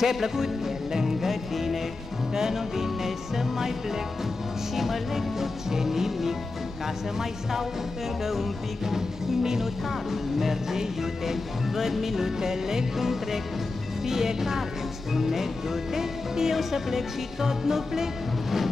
Ce plăcut e lângă tine Că nu vine să mai plec. Și mă leg cu ce nimic Ca să mai stau încă un pic. Minutarul merge iute Văd minutele cum trec. Fiecare îmi spune du-te Eu să plec și tot nu plec.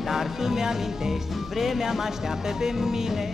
Dar tu mi-amintești Vremea mă așteaptă pe mine.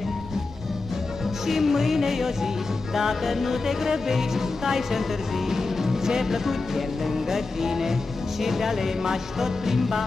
Și mâine e o zi, dacă nu te grăbești, ai să întârzi. Ce plăcut e lângă tine și pe alei m-aș tot plimba,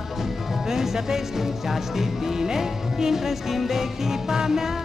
Însă pe ce știi bine, intră în schimb de echipa mea.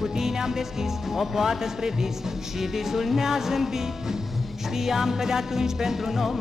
Cu tine am deschis o poartă spre vis și visul ne-a zâmbit. Știam că de atunci pentru un om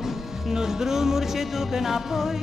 nu-s drumuri ce duc înapoi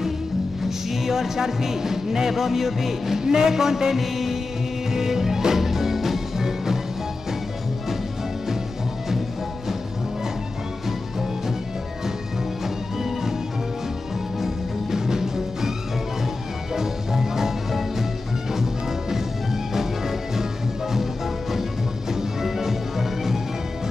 Și orice ar fi, ne vom iubi necontenit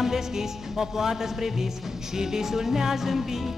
am deschis o poartă spre vis și visul ne-a zâmbit.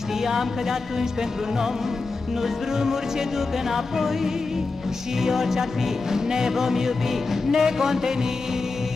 Știam că de atunci pentru un om nu-s drumuri ce duc înapoi și orice-ar fi ne vom iubi necontenit.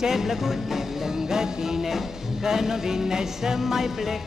Ce plăcut e lângă tine că nu vine să mai plec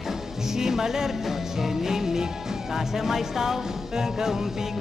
și mă lerg ce nimic ca să mai stau încă un pic.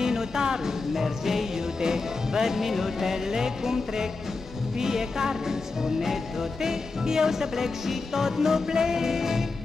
Minutarul merge iute, văd minutele cum trec fiecare îmi spune tot Eu să plec și tot nu plec